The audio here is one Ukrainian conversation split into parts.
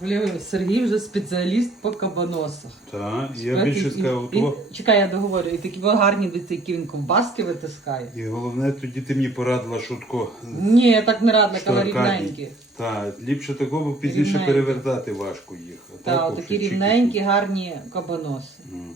Бля, Сергій вже спеціаліст по кабаносах. Так, я більше і- сказав, і- Чекай, я договорю. І такі ви гарні дивіться, які він ковбаски витискає. І головне, тоді ти мені порадила шутко. Ні, я так не радна, що кава рівненькі. Так, ліпше такого, бо пізніше Рівненькі. перевертати важко їх. А Та, так, такі рівненькі, гарні кабаноси. М.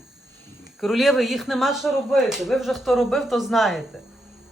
Королєви, їх нема що робити. Ви вже хто робив, то знаєте.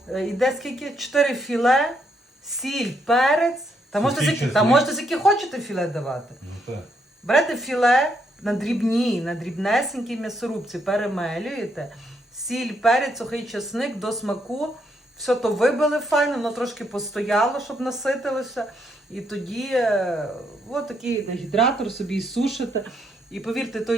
Е, Іде скільки? Чотири філе, сіль, перець. Та можете, Сухий скільки, та можете заки хочете філе давати. Ну так. Берете філе на дрібній, на дрібнесенькій м'ясорубці, перемелюєте, сіль, перець, сухий чесник до смаку. Все то вибили файно, воно трошки постояло, щоб наситилося. І тоді е, от такий гідратор собі і сушите. І повірте, то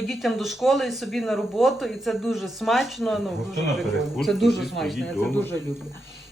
дітям до школи і собі на роботу, і це дуже смачно. Ну, Ну, дуже прикольно. Це дуже смачно, я це дома. дуже люблю.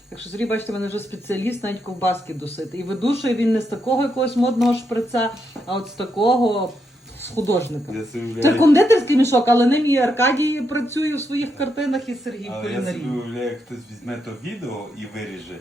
Так що, Сергій, бачите, в мене вже спеціаліст навіть ковбаски досити. І видушує він не з такого якогось модного шприца, а от з такого з художника. Я собі Це уявляю- кондитерський мішок, але ним і Аркадій працює в своїх картинах, і Сергій в Але я кулінарії. собі уявляю, як хтось візьме то відео і виріже.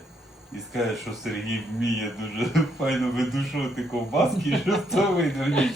І скаже, що Сергій вміє дуже файно видушувати ковбаски, і що з того вийде.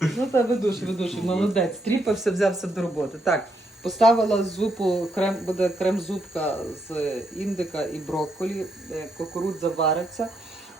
Ну та ведучий, ведучий, молодець. Тріпався, взявся до роботи. Так, поставила зупу, крем, буде крем-зупка з індика і брокколі, е, кукурудза вариться.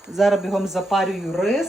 Зараз бігом запарюю рис,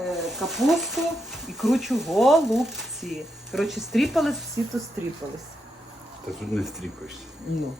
е, капусту і кручу голубці. Коротше, стріпались, всі то стріпались. Та тут не стріпаєшся. Ну.